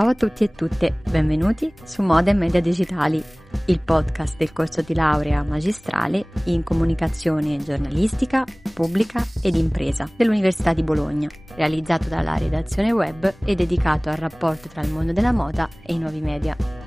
Ciao a tutti e tutte, benvenuti su Moda e Media Digitali, il podcast del corso di laurea magistrale in comunicazione giornalistica, pubblica ed impresa dell'Università di Bologna, realizzato dalla redazione web e dedicato al rapporto tra il mondo della moda e i nuovi media.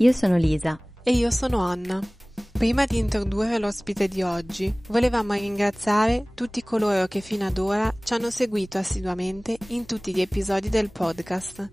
Io sono Lisa. E io sono Anna. Prima di introdurre l'ospite di oggi, volevamo ringraziare tutti coloro che fino ad ora ci hanno seguito assiduamente in tutti gli episodi del podcast.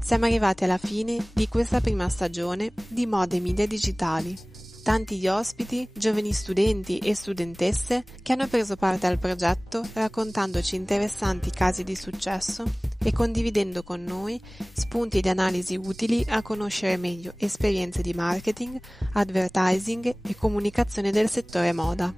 Siamo arrivati alla fine di questa prima stagione di Mode Media Digitali. Tanti gli ospiti, giovani studenti e studentesse che hanno preso parte al progetto raccontandoci interessanti casi di successo e condividendo con noi spunti di analisi utili a conoscere meglio esperienze di marketing, advertising e comunicazione del settore moda.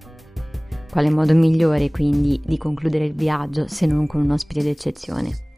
Quale modo migliore quindi di concludere il viaggio se non con un ospite d'eccezione?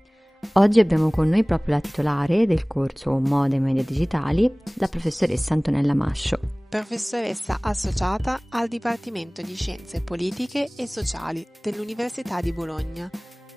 Oggi abbiamo con noi proprio la titolare del corso Moda e Media Digitali, la professoressa Antonella Mascio. Professoressa associata al Dipartimento di Scienze Politiche e Sociali dell'Università di Bologna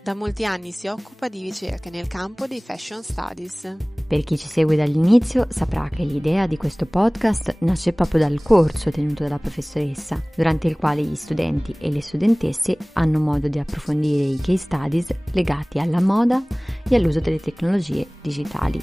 da molti anni si occupa di ricerche nel campo dei fashion studies. Per chi ci segue dall'inizio saprà che l'idea di questo podcast nasce proprio dal corso tenuto dalla professoressa, durante il quale gli studenti e le studentesse hanno modo di approfondire i case studies legati alla moda e all'uso delle tecnologie digitali.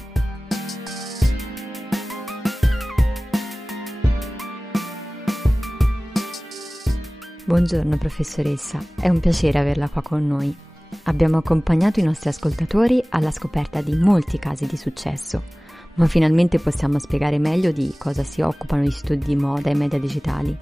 Buongiorno professoressa, è un piacere averla qua con noi. Abbiamo accompagnato i nostri ascoltatori alla scoperta di molti casi di successo, ma finalmente possiamo spiegare meglio di cosa si occupano gli studi di moda e media digitali.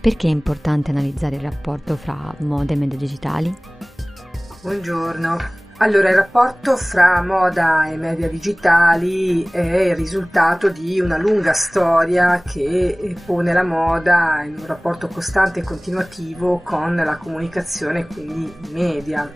Perché è importante analizzare il rapporto fra moda e media digitali? Buongiorno. Allora, il rapporto fra moda e media digitali è il risultato di una lunga storia che pone la moda in un rapporto costante e continuativo con la comunicazione, quindi i media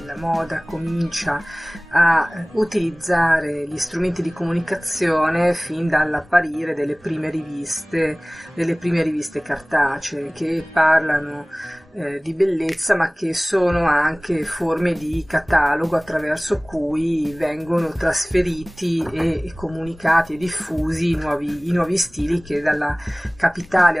la moda comincia a utilizzare gli strumenti di comunicazione fin dall'apparire delle prime riviste, delle prime riviste cartacee che parlano eh, di bellezza ma che sono anche forme di catalogo attraverso cui vengono trasferiti e, e comunicati e diffusi i nuovi, i nuovi stili che dalla capitale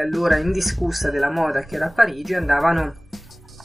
allora indiscussa della moda che era Parigi andavano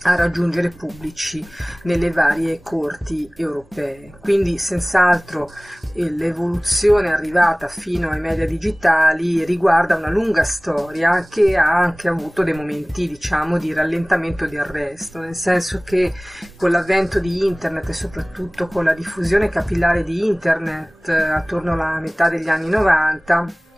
a raggiungere pubblici nelle varie corti europee. Quindi senz'altro eh, l'evoluzione arrivata fino ai media digitali riguarda una lunga storia che ha anche avuto dei momenti diciamo di rallentamento di arresto, nel senso che con l'avvento di internet e soprattutto con la diffusione capillare di internet eh, attorno alla metà degli anni 90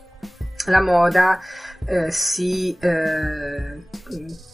la moda eh, si eh,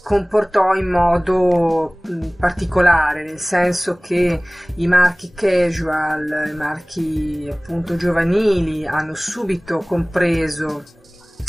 comportò in modo mh, particolare, nel senso che i marchi casual, i marchi appunto giovanili hanno subito compreso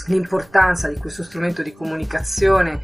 l'importanza di questo strumento di comunicazione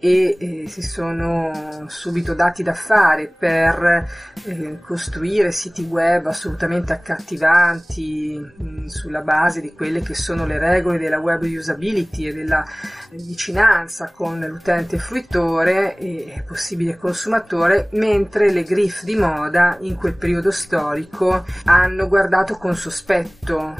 e eh, si sono subito dati da fare per eh, costruire siti web assolutamente accattivanti mh, sulla base di quelle che sono le regole della web usability e della vicinanza con l'utente fruitore e possibile consumatore, mentre le griffe di moda in quel periodo storico hanno guardato con sospetto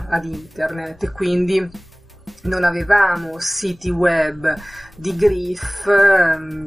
ad internet. E quindi non avevamo siti web di Griff, um,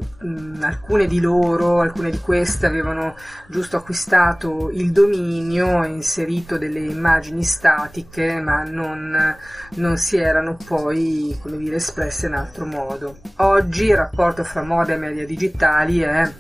alcune di loro, alcune di queste avevano giusto acquistato il dominio e inserito delle immagini statiche, ma non, non si erano poi, dire, espresse in altro modo. Oggi il rapporto fra moda e media digitali è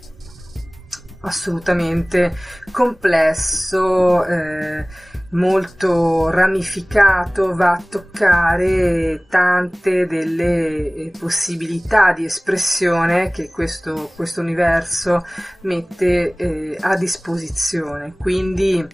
assolutamente complesso. Eh, molto ramificato va a toccare tante delle eh, possibilità di espressione che questo, questo universo mette eh, a disposizione. Quindi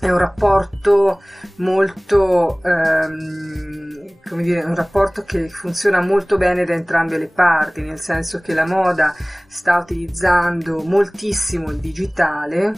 è un rapporto molto, ehm, come dire, un rapporto che funziona molto bene da entrambe le parti, nel senso che la moda sta utilizzando moltissimo il digitale,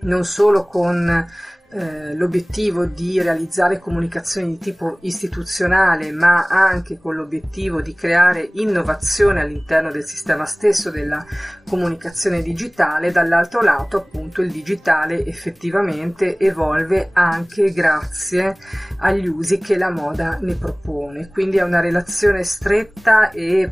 non solo con eh, l'obiettivo di realizzare comunicazioni di tipo istituzionale, ma anche con l'obiettivo di creare innovazione all'interno del sistema stesso della comunicazione digitale, dall'altro lato appunto il digitale effettivamente evolve anche grazie agli usi che la moda ne propone, quindi è una relazione stretta e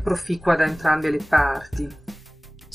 proficua da entrambe le parti.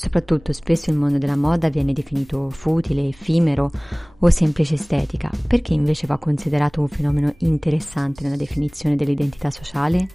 Soprattutto spesso il mondo della moda viene definito futile, effimero o semplice estetica, perché invece va considerato un fenomeno interessante nella definizione dell'identità sociale?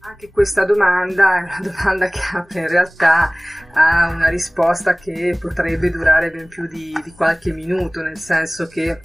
Anche questa domanda è una domanda che apre in realtà a una risposta che potrebbe durare ben più di, di qualche minuto, nel senso che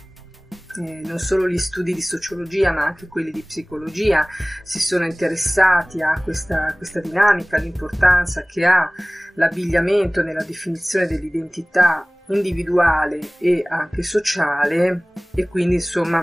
eh, non solo gli studi di sociologia ma anche quelli di psicologia si sono interessati a questa, questa dinamica, l'importanza che ha l'abbigliamento nella definizione dell'identità individuale e anche sociale e quindi insomma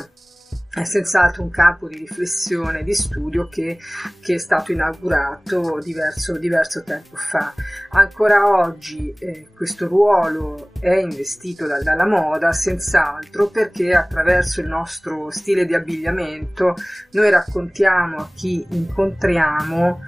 è senz'altro un campo di riflessione di studio che, che, è stato inaugurato diverso, diverso tempo fa. Ancora oggi eh, questo ruolo è investito da, dalla moda, senz'altro perché attraverso il nostro stile di abbigliamento noi raccontiamo a chi incontriamo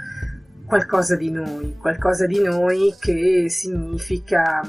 qualcosa di noi, qualcosa di noi che significa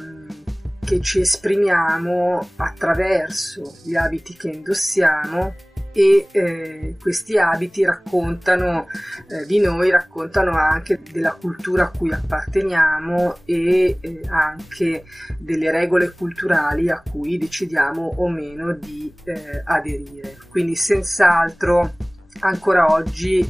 che ci esprimiamo attraverso gli abiti che indossiamo e eh, questi abiti raccontano eh, di noi, raccontano anche della cultura a cui apparteniamo e eh, anche delle regole culturali a cui decidiamo o meno di eh, aderire. Quindi senz'altro ancora oggi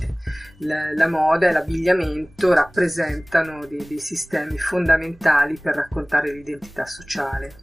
la, la, moda e l'abbigliamento rappresentano dei, dei sistemi fondamentali per raccontare l'identità sociale.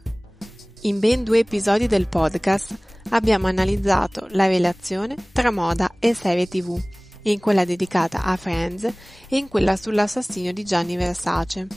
In ben due episodi del podcast abbiamo analizzato la relazione tra moda e serie tv, in quella dedicata a Friends e in quella sull'assassinio di Gianni Versace.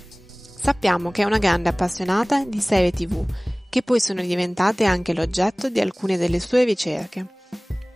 Sappiamo che è una grande appassionata di serie tv, che poi sono diventate anche l'oggetto di alcune delle sue ricerche.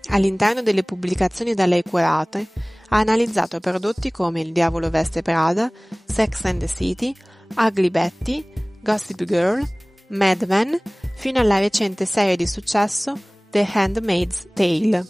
All'interno delle pubblicazioni da lei curate, ha analizzato prodotti come Il diavolo veste Prada, Sex and the City, Ugly Betty, Gossip Girl, Mad Men, fino alla recente serie di successo The Handmaid's Tale.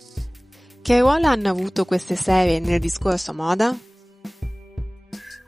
Che ruolo hanno avuto queste serie nel discorso moda?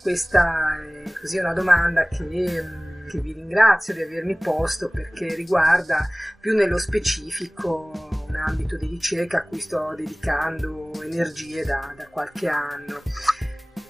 Questa è così una domanda che che vi ringrazio di avermi posto perché riguarda più nello specifico un ambito di ricerca a cui sto dedicando energie da, da qualche anno.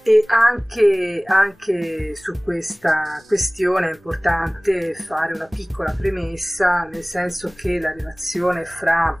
E anche, anche, su questa questione è importante fare una piccola premessa, nel senso che la relazione fra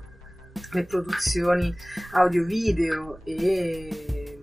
le produzioni audio-video e,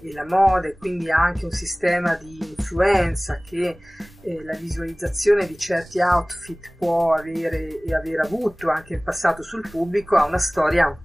e la moda e quindi anche un sistema di influenza che eh, la visualizzazione di certi outfit può avere e aver avuto anche in passato sul pubblico ha una storia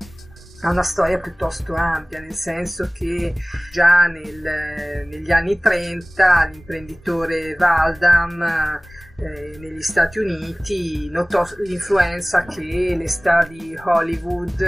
ha una storia piuttosto ampia, nel senso che già nel, negli anni 30 l'imprenditore Valdam eh, negli Stati Uniti notò l'influenza che le star di Hollywood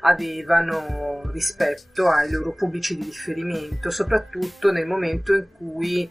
avevano rispetto ai loro pubblici di riferimento, soprattutto nel momento in cui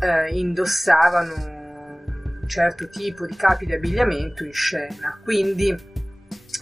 eh, indossavano un certo tipo di capi di abbigliamento in scena. Quindi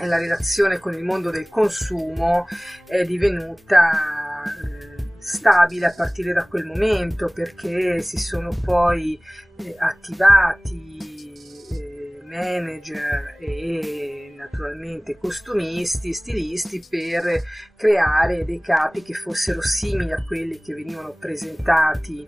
la relazione con il mondo del consumo è divenuta eh, stabile a partire da quel momento perché si sono poi eh, attivati eh, manager e naturalmente costumisti, stilisti per creare dei capi che fossero simili a quelli che venivano presentati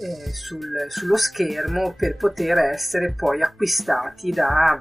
eh, sul, sullo schermo per poter essere poi acquistati da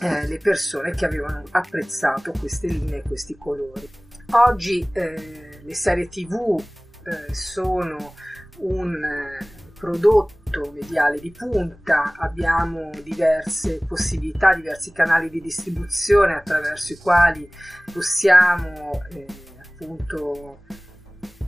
eh, le persone che avevano apprezzato queste linee e questi colori. Oggi eh, le serie tv eh, sono un eh, prodotto mediale di punta, abbiamo diverse possibilità, diversi canali di distribuzione attraverso i quali possiamo eh, appunto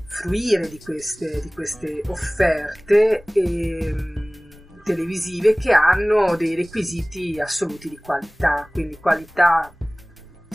fruire di queste, di queste offerte e, mh, televisive che hanno dei requisiti assoluti di qualità, quindi qualità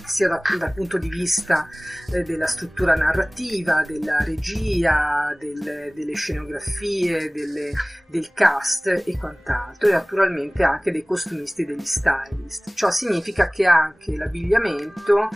sia da, dal punto di vista eh, della struttura narrativa, della regia, del, delle scenografie, delle, del cast e quant'altro, e naturalmente anche dei costumisti e degli stylist. Ciò significa che anche l'abbigliamento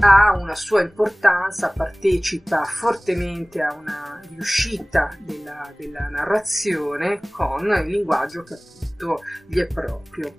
ha una sua importanza, partecipa fortemente a una riuscita della, della narrazione con il linguaggio che appunto gli è proprio.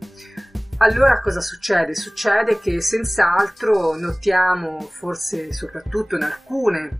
Allora cosa succede? Succede che senz'altro notiamo, forse soprattutto in alcune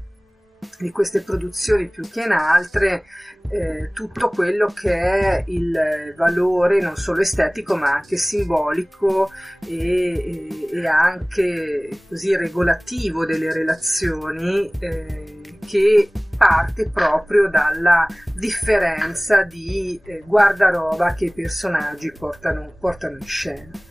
di queste produzioni più che in altre, eh, tutto quello che è il valore non solo estetico ma anche simbolico e, e, e anche così regolativo delle relazioni eh, che parte proprio dalla differenza di eh, guardaroba che i personaggi portano, portano in scena.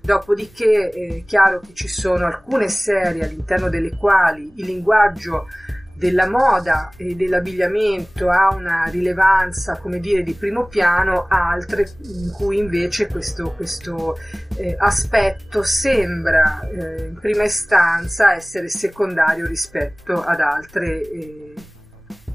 Dopodiché è chiaro che ci sono alcune serie all'interno delle quali il linguaggio della moda e dell'abbigliamento ha una rilevanza, come dire, di primo piano, altre in cui invece questo, questo eh, aspetto sembra eh, in prima istanza essere secondario rispetto ad, altre, eh,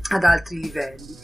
ad altri livelli.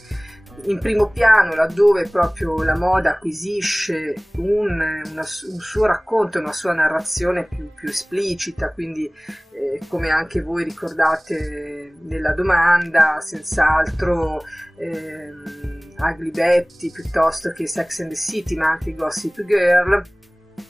In primo piano laddove proprio la moda acquisisce un, una, un suo racconto, una sua narrazione più, più esplicita, quindi eh, come anche voi ricordate nella domanda, senz'altro ehm, Ugly Betty piuttosto che Sex and the City, ma anche Gossip Girl,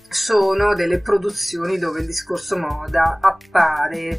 sono delle produzioni dove il discorso moda appare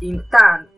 in tanti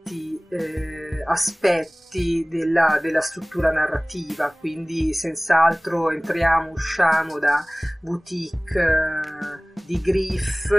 eh, aspetti della, della, struttura narrativa, quindi senz'altro entriamo, usciamo da boutique eh, di Griff,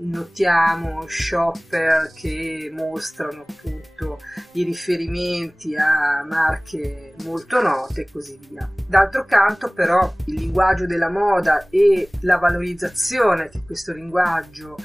notiamo shopper che mostrano appunto i riferimenti a marche molto note e così via. D'altro canto però il linguaggio della moda e la valorizzazione che questo linguaggio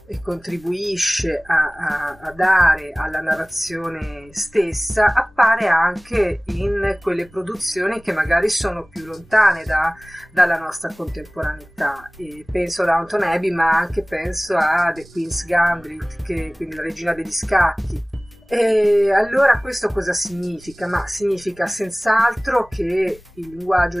contribuisce a, a, a, dare alla narrazione stessa appare anche in quelle produzioni che magari sono più lontane da, dalla nostra contemporaneità. E penso ad Anton Abbey, ma anche penso a The Queen's Gambit, che, quindi la regina degli scacchi, e allora questo cosa significa? Ma significa senz'altro che il linguaggio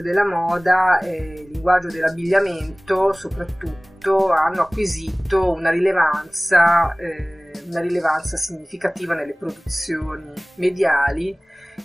della moda e il linguaggio dell'abbigliamento soprattutto hanno acquisito una rilevanza, eh, una rilevanza significativa nelle produzioni mediali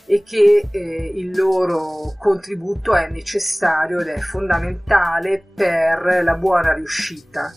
e che eh, il loro contributo è necessario ed è fondamentale per la buona riuscita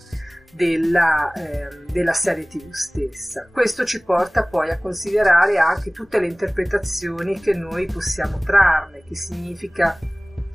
della, eh, della, serie tv stessa. Questo ci porta poi a considerare anche tutte le interpretazioni che noi possiamo trarne, che significa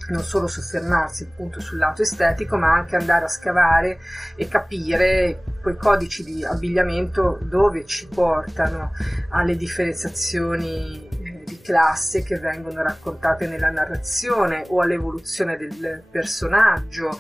non solo soffermarsi appunto sul lato estetico, ma anche andare a scavare e capire quei codici di abbigliamento dove ci portano alle differenziazioni eh, di classe che vengono raccontate nella narrazione o all'evoluzione del personaggio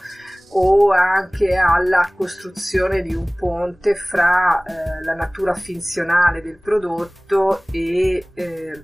o anche alla costruzione di un ponte fra eh, la natura finzionale del prodotto e eh,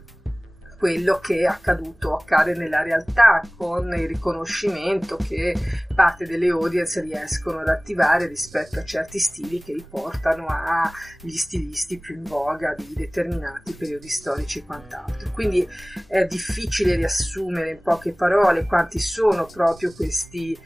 quello che è accaduto, accade nella realtà con il riconoscimento che parte delle audience riescono ad attivare rispetto a certi stili che riportano agli stilisti più in voga di determinati periodi storici e quant'altro. Quindi è difficile riassumere in poche parole quanti sono proprio questi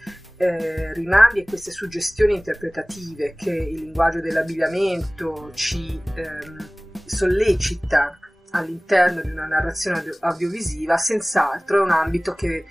eh, rimandi e queste suggestioni interpretative che il linguaggio dell'abbigliamento ci ehm, sollecita all'interno di una narrazione audiovisiva, senz'altro è un ambito che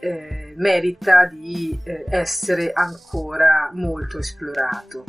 eh, merita di eh, essere ancora molto esplorato.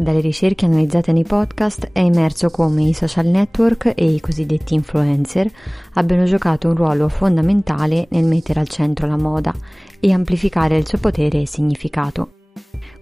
Dalle ricerche analizzate nei podcast è emerso come i social network e i cosiddetti influencer abbiano giocato un ruolo fondamentale nel mettere al centro la moda e amplificare il suo potere e significato.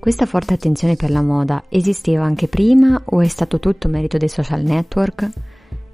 Questa forte attenzione per la moda esisteva anche prima o è stato tutto merito dei social network?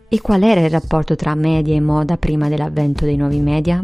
E qual era il rapporto tra media e moda prima dell'avvento dei nuovi media?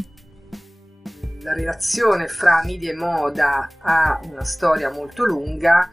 La relazione fra media e moda ha una storia molto lunga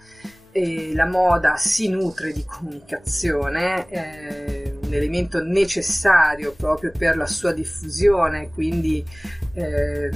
e la moda si nutre di comunicazione, è un elemento necessario proprio per la sua diffusione, quindi eh,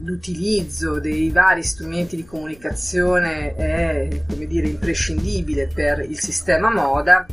l'utilizzo dei vari strumenti di comunicazione è come dire, imprescindibile per il sistema moda,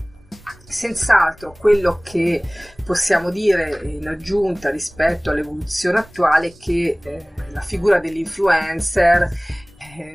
Senz'altro quello che possiamo dire in aggiunta rispetto all'evoluzione attuale è che eh, la figura dell'influencer eh,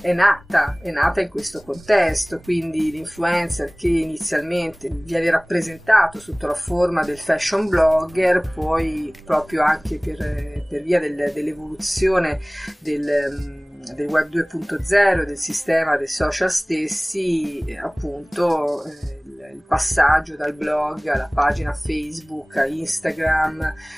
è nata, è nata in questo contesto, quindi l'influencer che inizialmente viene rappresentato sotto la forma del fashion blogger, poi proprio anche per, per via del, dell'evoluzione del del web 2.0 del sistema dei social stessi appunto eh, il passaggio dal blog alla pagina Facebook, a Instagram,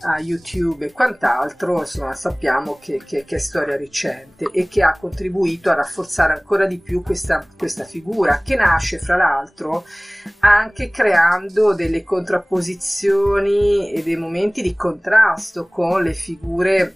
a YouTube e quant'altro, insomma sappiamo che, che, che è storia recente e che ha contribuito a rafforzare ancora di più questa, questa figura che nasce fra l'altro anche creando delle contrapposizioni e dei momenti di contrasto con le figure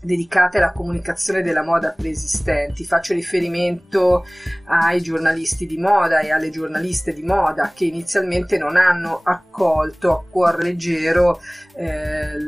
dedicate alla comunicazione della moda preesistenti. Faccio riferimento ai giornalisti di moda e alle giornaliste di moda che inizialmente non hanno accolto a cuor leggero eh,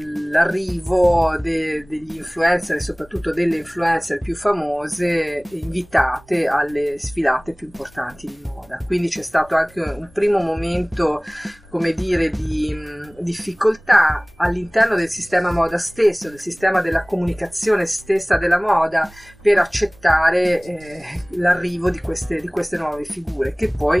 l'arrivo de- degli influencer e soprattutto delle influencer più famose invitate alle sfilate più importanti di moda. Quindi c'è stato anche un primo momento, come dire, di mh, difficoltà all'interno del sistema moda stesso, del sistema della comunicazione comunicazione stessa della moda per accettare eh, l'arrivo di queste, di queste, nuove figure, che poi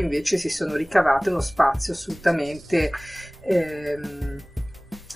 invece si sono ricavate uno spazio assolutamente ehm,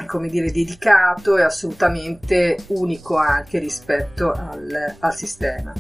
come dire, dedicato e assolutamente unico anche rispetto al, al sistema.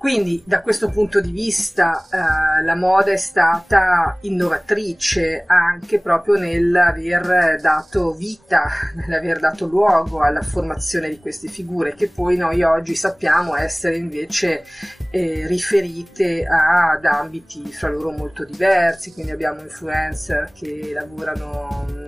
Quindi da questo punto di vista eh, la moda è stata innovatrice anche proprio nell'aver dato vita, nell'aver dato luogo alla formazione di queste figure che poi noi oggi sappiamo essere invece eh, riferite ad ambiti fra loro molto diversi, quindi abbiamo influencer che lavorano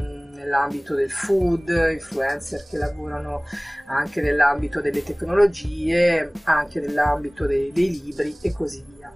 nell'ambito del food, influencer che lavorano anche nell'ambito delle tecnologie, anche nell'ambito dei, dei libri e così via.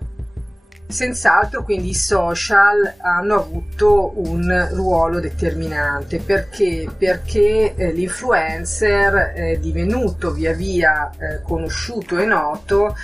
Senz'altro quindi i social hanno avuto un ruolo determinante perché, perché eh, l'influencer è divenuto via via eh, conosciuto e noto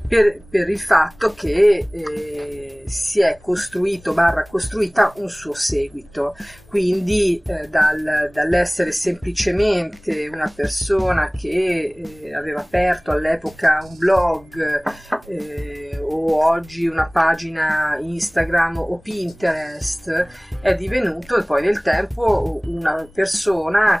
per, per il fatto che eh, si è costruito barra costruita un suo seguito. Quindi eh, dal, dall'essere semplicemente una persona che eh, aveva aperto all'epoca un blog eh, o oggi una pagina Instagram o Pinterest è divenuto poi nel tempo una persona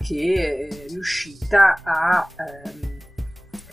che è riuscita a ehm,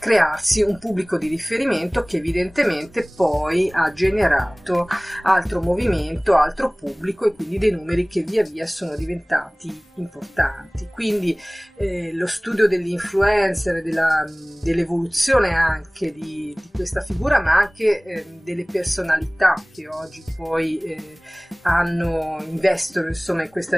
crearsi un pubblico di riferimento che evidentemente poi ha generato altro movimento, altro pubblico e quindi dei numeri che via via sono diventati importanti. Quindi eh, lo studio dell'influencer, della, dell'evoluzione anche di, di, questa figura, ma anche eh, delle personalità che oggi poi eh, hanno, investono insomma in questa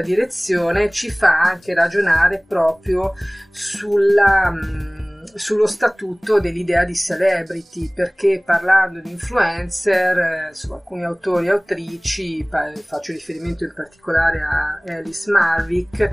direzione, ci fa anche ragionare proprio sulla mh, sullo statuto dell'idea di celebrity, perché parlando di influencer, eh, su alcuni autori e autrici, faccio riferimento in particolare a Alice Marvick,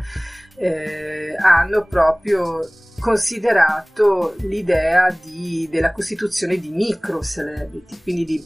eh, hanno proprio considerato l'idea di, della costituzione di micro celebrity, quindi di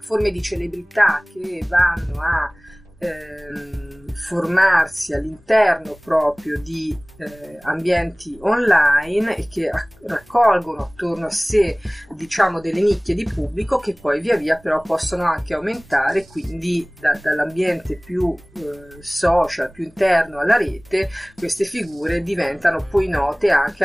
forme di celebrità che vanno a ehm, formarsi all'interno proprio di eh, ambienti online e che raccolgono attorno a sé diciamo delle nicchie di pubblico che poi via via però possono anche aumentare quindi da, dall'ambiente più eh, social più interno alla rete queste figure diventano poi note anche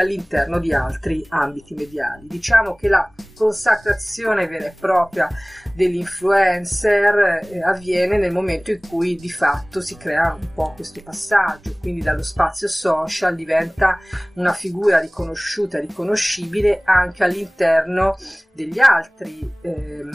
all'interno di altri ambiti mediali. Diciamo che la consacrazione vera e propria dell'influencer eh, avviene nel momento in cui di fatto si crea un po' questo passaggio, quindi dallo spazio social diventa una figura riconosciuta, riconoscibile anche all'interno degli altri, eh,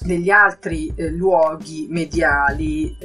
degli altri eh, luoghi mediali.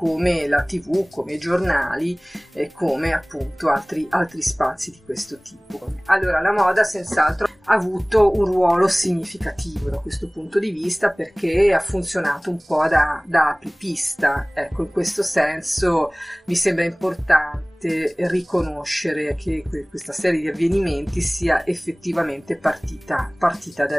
Come la tv, come i giornali, eh, come appunto altri, altri spazi di questo tipo. Allora la moda senz'altro ha avuto un ruolo significativo da questo punto di vista perché ha funzionato un po' da, da apripista. Ecco, in questo senso mi sembra importante riconoscere che questa serie di avvenimenti sia effettivamente partita, partita da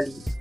lì.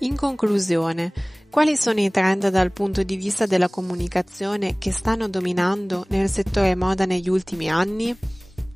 In conclusione, quali sono i trend dal punto di vista della comunicazione che stanno dominando nel settore moda negli ultimi anni?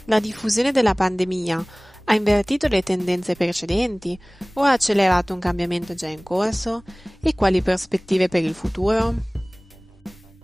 La diffusione della pandemia ha invertito le tendenze precedenti o ha accelerato un cambiamento già in corso? E quali prospettive per il futuro?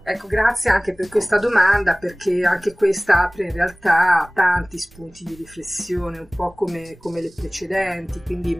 Ecco, grazie anche per questa domanda perché anche questa apre in realtà tanti spunti di riflessione, un po' come, come le precedenti, quindi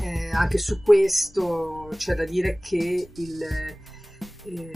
eh, anche su questo c'è da dire che il, eh,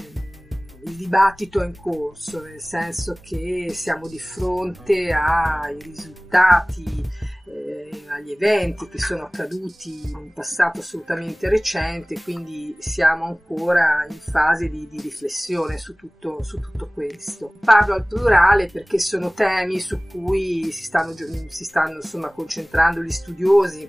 il, dibattito è in corso, nel senso che siamo di fronte ai risultati, eh, agli eventi che sono accaduti in un passato assolutamente recente, quindi siamo ancora in fase di, di riflessione su tutto, su tutto, questo. Parlo al plurale perché sono temi su cui si stanno, si stanno insomma, concentrando gli studiosi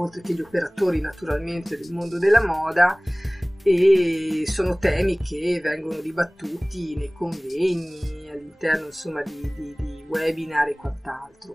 oltre che gli operatori naturalmente del mondo della moda e sono temi che vengono dibattuti nei convegni, all'interno insomma di, di, di webinar e quant'altro.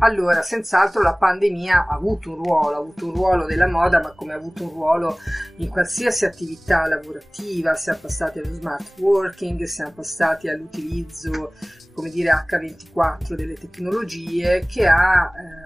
Allora, senz'altro la pandemia ha avuto un ruolo, ha avuto un ruolo della moda, ma come ha avuto un ruolo in qualsiasi attività lavorativa, siamo passati allo smart working, siamo passati all'utilizzo, come dire, H24 delle tecnologie, che ha eh,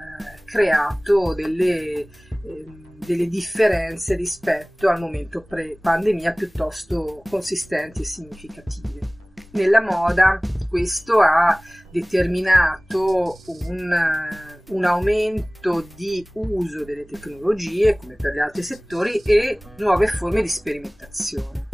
creato delle, eh, delle differenze rispetto al momento pre-pandemia piuttosto consistenti e significative. Nella moda questo ha determinato un, un, aumento di uso delle tecnologie, come per gli altri settori, e nuove forme di sperimentazione.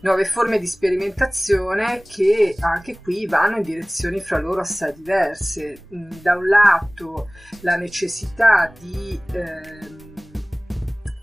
Nuove forme di sperimentazione che anche qui vanno in direzioni fra loro assai diverse. Mm, da un lato la necessità di eh,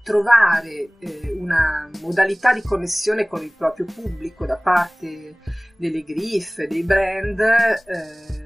trovare eh, una modalità di connessione con il proprio pubblico da parte delle griffe, dei brand, eh,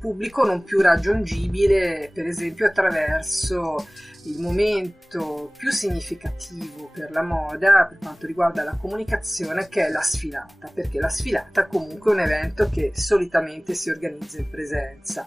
pubblico non più raggiungibile per esempio attraverso il momento più significativo per la moda per quanto riguarda la comunicazione che è la sfilata, perché la sfilata comunque è un evento che solitamente si organizza in presenza.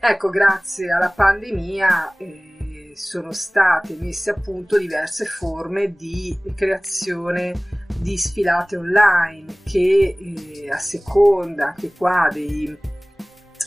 Ecco, grazie alla pandemia eh, sono state messe a punto diverse forme di creazione di sfilate online che eh, a seconda anche qua dei,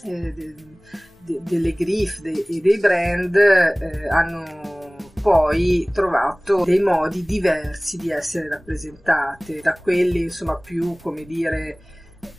eh, de, de, delle griffe de, e dei brand eh, hanno poi trovato dei modi diversi di essere rappresentate, da quelli insomma più come dire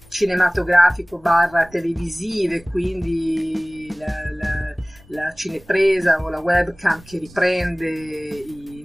cinematografico barra televisive, quindi la, la, la cinepresa o la webcam che riprende i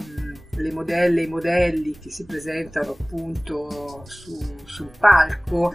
le modelle e i modelli che si presentano appunto su, sul palco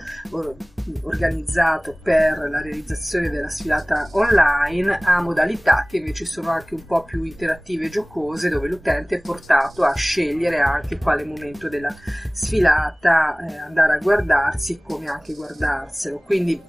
organizzato per la realizzazione della sfilata online a modalità che invece sono anche un po' più interattive e giocose dove l'utente è portato a scegliere anche quale momento della sfilata eh, andare a guardarsi e come anche guardarselo. Quindi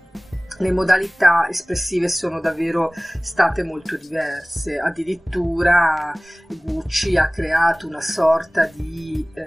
le modalità espressive sono davvero state molto diverse. Addirittura Gucci ha creato una sorta di eh,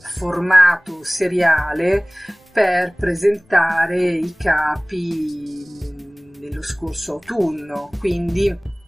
formato seriale per presentare i capi nello scorso autunno, quindi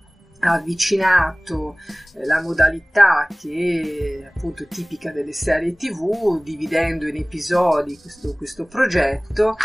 ha avvicinato eh, la modalità che è appunto tipica delle serie tv, dividendo in episodi questo, questo progetto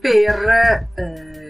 per eh,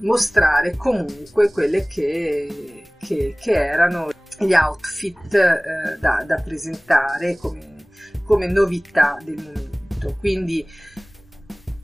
mostrare comunque quelle che, che, che erano gli outfit eh, da, da, presentare come, come, novità del momento. Quindi,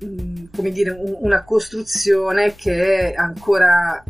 mm, come dire, un, una costruzione che ancora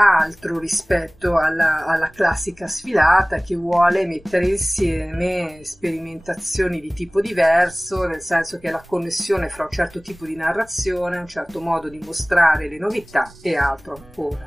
altro rispetto alla, alla, classica sfilata che vuole mettere insieme sperimentazioni di tipo diverso, nel senso che la connessione fra un certo tipo di narrazione, un certo modo di mostrare le novità e altro ancora.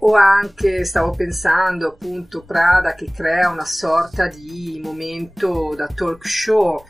O anche, stavo pensando appunto, Prada che crea una sorta di momento da talk show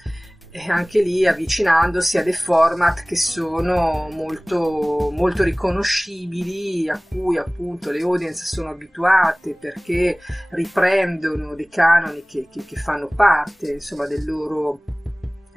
e anche lì avvicinandosi a dei format che sono molto, molto riconoscibili, a cui appunto le audience sono abituate perché riprendono dei canoni che, che, che fanno parte insomma, del loro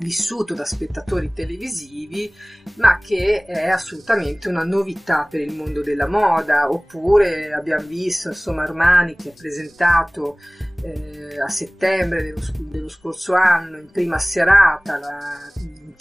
vissuto da spettatori televisivi, ma che è assolutamente una novità per il mondo della moda. Oppure abbiamo visto insomma Armani che ha presentato eh, a settembre dello, dello, scorso anno in prima serata la,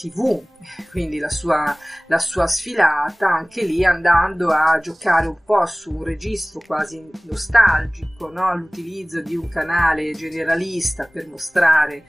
tv, quindi la sua, la sua sfilata, anche lì andando a giocare un po' su un registro quasi nostalgico, no? l'utilizzo di un canale generalista per mostrare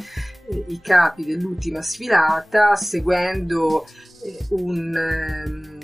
eh, i capi dell'ultima sfilata, seguendo eh, un... Ehm,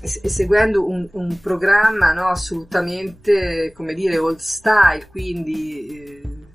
seguendo un, un programma no, assolutamente, come dire, old style, quindi eh,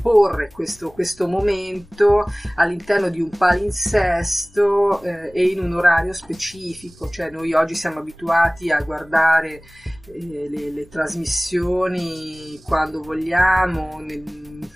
porre questo, questo, momento all'interno di un palinsesto eh, e in un orario specifico, cioè noi oggi siamo abituati a guardare eh, le, le, trasmissioni quando vogliamo, nel,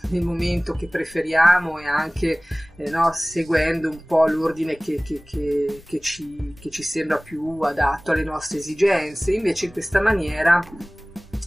nel, momento che preferiamo e anche eh, no, seguendo un po' l'ordine che, che, che, che, ci, che ci sembra più adatto alle nostre esigenze. Invece in questa maniera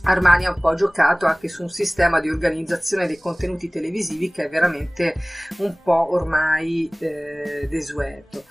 Armani ha un po' giocato anche su un sistema di organizzazione dei contenuti televisivi che è veramente un po' ormai eh, desueto.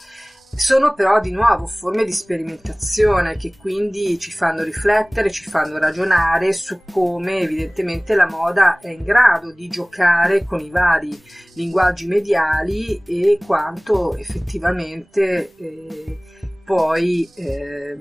Sono però di nuovo forme di sperimentazione che quindi ci fanno riflettere, ci fanno ragionare su come evidentemente la moda è in grado di giocare con i vari linguaggi mediali e quanto effettivamente eh, poi eh,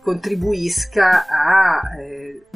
contribuisca a eh,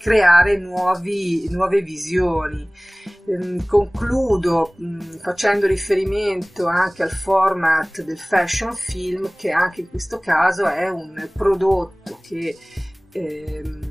creare nuovi, nuove visioni. Ehm, concludo mm, facendo riferimento anche al format del fashion film che anche in questo caso è un prodotto che ehm,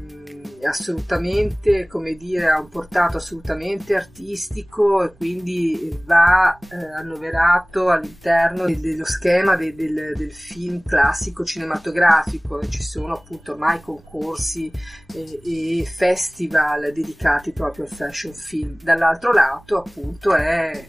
assolutamente, come dire, ha un portato assolutamente artistico e quindi va eh, annoverato all'interno dello schema de, del, del, film classico cinematografico. Ci sono appunto ormai concorsi eh, e festival dedicati proprio al fashion film. Dall'altro lato appunto è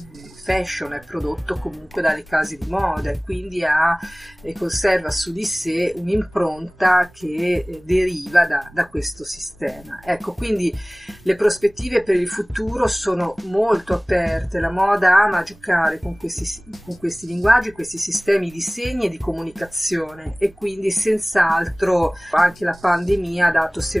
fashion, è prodotto comunque dalle case di moda e quindi ha e conserva su di sé un'impronta che eh, deriva da, da questo sistema. Ecco, quindi le prospettive per il futuro sono molto aperte, la moda ama giocare con questi, con questi linguaggi, questi sistemi di segni e di comunicazione e quindi senz'altro anche la pandemia ha dato, se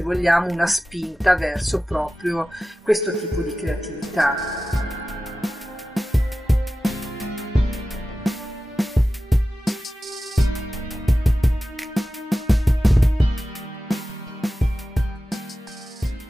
vogliamo, una spinta verso proprio questo tipo di creatività.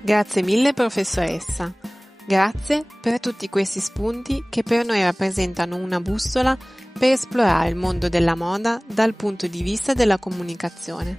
Grazie mille professoressa. Grazie per tutti questi spunti che per noi rappresentano una bussola per esplorare il mondo della moda dal punto di vista della comunicazione.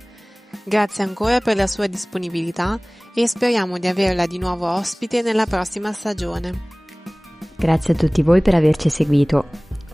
Grazie ancora per la sua disponibilità e speriamo di averla di nuovo ospite nella prossima stagione. Grazie a tutti voi per averci seguito.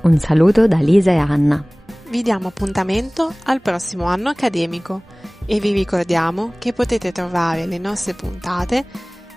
Un saluto da Lisa e Anna. Vi diamo appuntamento al prossimo anno accademico e vi ricordiamo che potete trovare le nostre puntate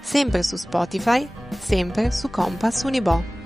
sempre su Spotify, sempre su Compass Unibo.